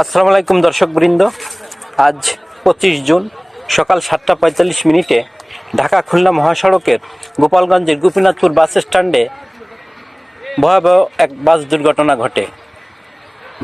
আসসালামু আলাইকুম দর্শক বৃন্দ আজ পঁচিশ জুন, সকাল সাতটা পঁয়তাল্লিশ মিনিটে ঢাকা খুলনা মহাসড়কের গোপালগঞ্জের গোপীনাথপুর বাস স্ট্যান্ডে ভয়াবহ এক বাস দুর্ঘটনা ঘটে।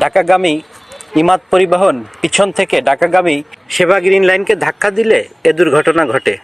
ঢাকাগামী ইমাদ পরিবহন পিছন থেকে ঢাকাগামী সেবা গ্রিন লাইনকে ধাক্কা দিলে এ দুর্ঘটনা ঘটে।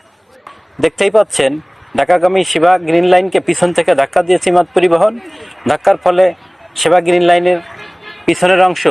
দেখতেই পাচ্ছেন, ঢাকাগামী সেবা গ্রিন লাইনকে পিছন থেকে ধাক্কা দিয়েছে ইমাদ পরিবহন। ধাক্কার ফলে সেবা গ্রিন লাইনের পিছনের অংশ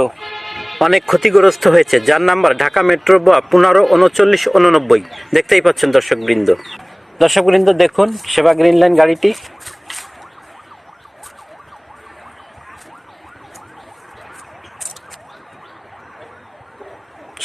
অনেক ক্ষতিগ্রস্ত হয়েছে, যার নাম্বার ঢাকা মেট্রো বা পনেরো উনচল্লিশ উননব্বই। দেখতেই পাচ্ছেন দর্শক বৃন্দ দর্শক বৃন্দ দেখুন, সেবা গ্রিন লাইন গাড়িটি।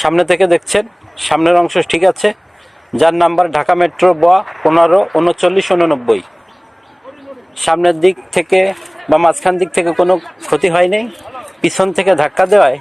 সামনে থেকে দেখছেন, সামনের অংশ ঠিক আছে, যার নাম্বার ঢাকা মেট্রো বা পনেরো উনচল্লিশ উননব্বই। সামনের দিক থেকে বা মাঝখান দিক থেকে কোনো ক্ষতি হয়নি, পিছন থেকে ধাক্কা দেওয়ায়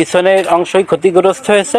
পিছনের অংশই ক্ষতিগ্রস্ত হয়েছে,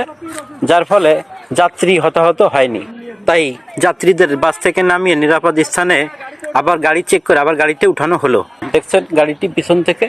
যার ফলে যাত্রী হতাহত হয়নি। তাই যাত্রীদের বাস থেকে নামিয়ে নিরাপদ স্থানে আবার গাড়ি চেক করে আবার গাড়িতে উঠানো হলো। দেখছেন, গাড়িটি পিছন থেকে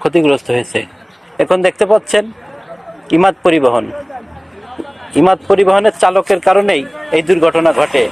ক্ষতিগ্রস্ত হয়েছে। এখন দেখতে পাচ্ছেন, ইমাদ পরিবহন। ইমাদ পরিবহনের চালকের কারণেই এই দুর্ঘটনা ঘটে।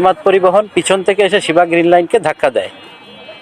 ইমাদ পরিবহন পিছন থেকে এসে শিবা গ্রিন লাইনকে ধাক্কা দেয়।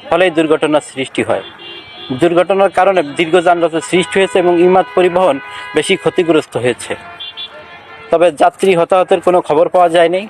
ফলে এই দুর্ঘটনার সৃষ্টি হয়। দুর্ঘটনার কারণে দীর্ঘ যানজটের সৃষ্টি হয়েছে এবং ইমাদ পরিবহন বেশি ক্ষতিগ্রস্ত হয়েছে। তবে যাত্রী হতাহতের কোনো খবর পাওয়া যায়নি।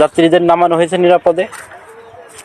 যাত্রীদের নামানো হয়েছে নিরাপদে।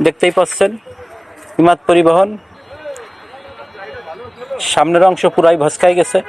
দেখতেই পাচ্ছেন, ইমাদ পরিবহন সামনের অংশ পুরাই ভসকাই গেছে।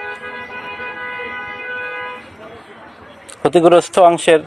ক্ষতিগ্রস্ত অংশের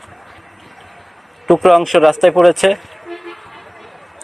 টুকরো অংশ রাস্তায় পড়েছে।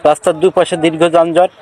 রাস্তার দুপাশে দীর্ঘ যানজট।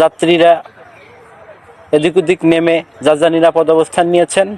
যাত্রীরা এদিক ওদিক নেমে যা যা নিরাপদ অবস্থান নিয়েছেন,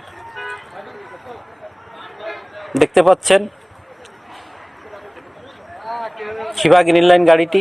দেখতে পাচ্ছেন শিবা গ্রিন লাইন গাড়িটি।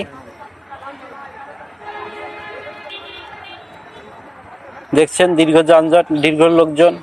দেখছেন দীর্ঘ যানজট, দীর্ঘ লোকজন।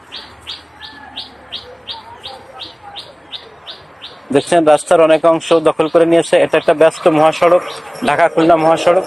দেখছেন রাস্তার অনেক অংশ দখল করে নিয়েছে। এটা একটা ব্যস্ত মহাসড়ক, ঢাকা খুলনা মহাসড়ক,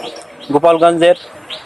গোপালগঞ্জের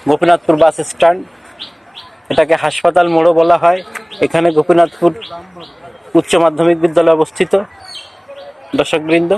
গোপীনাথপুর বাস স্ট্যান্ড। এটাকে হাসপাতাল মোড়ও বলা হয়। এখানে গোপীনাথপুর উচ্চ মাধ্যমিক বিদ্যালয় অবস্থিত। দর্শকবৃন্দ,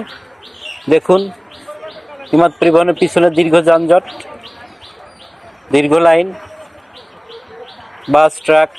দেখুন হিমাদ পরিবহনের পিছনে দীর্ঘ যানজট, দীর্ঘ লাইন, বাস, ট্রাক।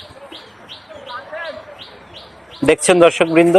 দেখছেন দর্শকবৃন্দ?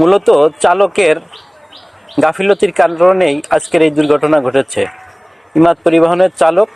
মূলত চালকের গাফিলতির কারণেই আজকের এই দুর্ঘটনা ঘটেছে। ইমাদ পরিবহনের চালক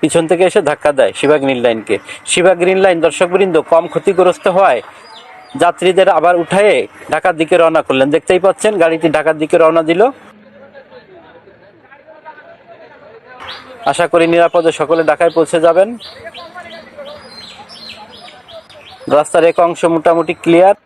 পিছন থেকে এসে ধাক্কা দেয় শিবা গ্রিন লাইনকে। শিবা গ্রিন লাইন দর্শকবৃন্দ কম ক্ষতিগ্রস্ত হওয়ায় যাত্রীদের আবার উঠায়ে ঢাকার দিকে রওনা করলেন। দেখতেই পাচ্ছেন গাড়িটি ঢাকার দিকে রওনা দিল। আশা করি নিরাপদে সকলে ঢাকায় পৌঁছে যাবেন। রাস্তার এক অংশ মোটামুটি ক্লিয়ার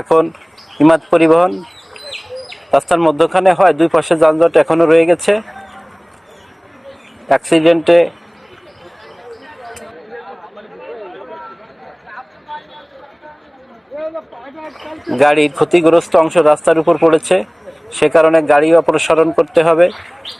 এখন ইমাদ পরিবহন রাস্তার মধ্যখানে হয়, দুই পাশে যানজট এখনও রয়ে গেছে। অ্যাক্সিডেন্টে গাড়ির ক্ষতিগ্রস্ত অংশ রাস্তার উপর পড়েছে। সে কারণে গাড়ি অপসারণ করতে হবে।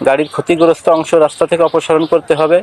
গাড়ির ক্ষতিগ্রস্ত অংশ রাস্তা থেকে অপসারণ করতে হবে।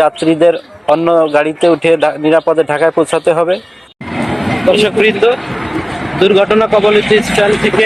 যাত্রীদের অন্য গাড়িতে উঠে নিরাপদে ঢাকায় পৌঁছাতে হবে। দর্শকবৃন্দ, দুর্ঘটনা কবলিত স্ট্যান্ড থেকে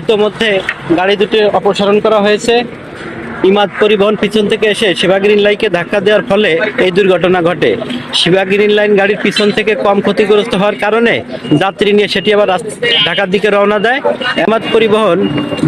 ইতোমধ্যে গাড়ি দুটি অপসারণ করা হয়েছে। ইমাদ পরিবহন পিছন থেকে এসে শিবা লাইনকে ধাক্কা দেওয়ার ফলে এই দুর্ঘটনা ঘটে। শিবা গ্রিন লাইন গাড়ির পিছন থেকে কম ক্ষতিগ্রস্ত হওয়ার কারণে যাত্রী নিয়ে সেটি আবার ঢাকার দিকে রওনা দেয়। ইমাদ পরিবহন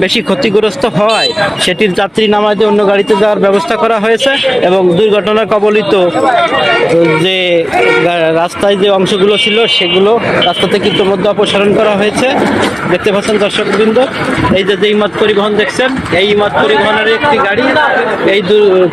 বেশি ক্ষতিগ্রস্ত হওয়ায় সেটির যাত্রী নামায় দিয়ে অন্য গাড়িতে যাওয়ার ব্যবস্থা করা হয়েছে এবং দুর্ঘটনা কবলিত যে রাস্তায় যে অংশগুলো ছিল সেগুলো রাস্তা থেকে ইতিমধ্যে অপসারণ করা হয়েছে। দেখতে পাচ্ছেন দর্শকবৃন্দ, এই যে যে ইমাদ পরিবহন দেখছেন, এই ইমাদ পরিবহনের একটি গাড়ি এই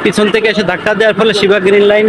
পিছন থেকে এসে ধাক্কা দেওয়ার ফলে শিবা গ্রিন লাইন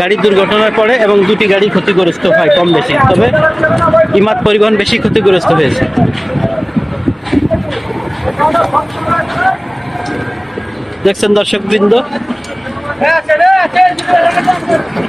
গাড়ি দুর্ঘটনায় পড়ে এবং দুটি গাড়ি ক্ষতিগ্রস্ত হয় কম বেশি। তবে ইমাদ পরিবহন বেশি ক্ষতিগ্রস্ত হয়েছে। দেখছেন দর্শকবৃন্দ?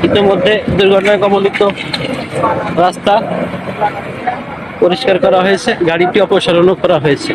ইতিমধ্যে দুর্ঘটনায় কবলিত রাস্তা পরিষ্কার করা হয়েছে, গাড়িটি অপসারণও করা হয়েছে।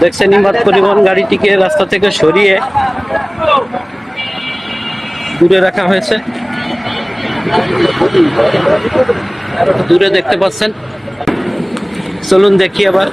দেখছেন ইমাদ পরিবহন গাড়িটিকে রাস্তা থেকে সরিয়ে দূরে রাখা হয়েছে। দূরে দেখতে পাচ্ছেন। চলুন দেখি আবার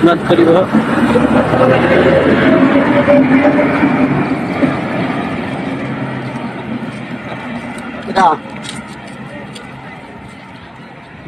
ইমাদ পরিবহন।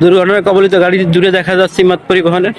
দুর্ঘটনায় কবলিত গাড়ি দূরে দেখা যাচ্ছে ইমাদ পরিবহনের।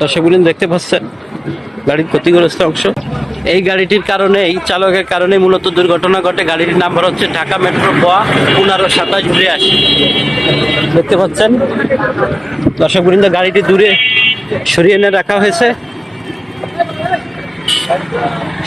দর্শকগুলি দেখতে পাচ্ছেন গাড়ির ক্ষতিগ্রস্ত অংশ। এই গাড়িটির কারণে এই চালকের কারণে মূলত দুর্ঘটনা ঘটে। গাড়িটির নাম্বার হচ্ছে ঢাকা মেট্রো বোয়া পনেরো সাতাশ বিরাশি। দেখতে পাচ্ছেন? দর্শক বৃন্দ, গাড়িটি দূরে সরিয়ে এনে রাখা হয়েছে।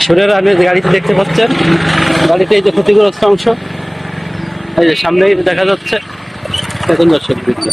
সরিয়ে রাখলে গাড়িটি দেখতে পাচ্ছেন। গাড়িটি এই যে ক্ষতিগ্রস্ত অংশ। এই যে সামনে দেখা যাচ্ছে। দেখুন দর্শক বৃন্দ।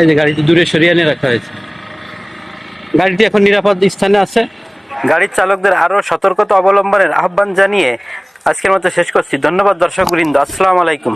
এই যে গাড়িটি দূরে সরিয়ে এনে রাখা হয়েছে। গাড়িটি এখন নিরাপদ স্থানে আছে। গাড়ির চালকদের আরও সতর্কতা অবলম্বনের আহ্বান জানিয়ে আজকের মতো শেষ করছি। ধন্যবাদ দর্শক বৃন্দ আসসালামু আলাইকুম।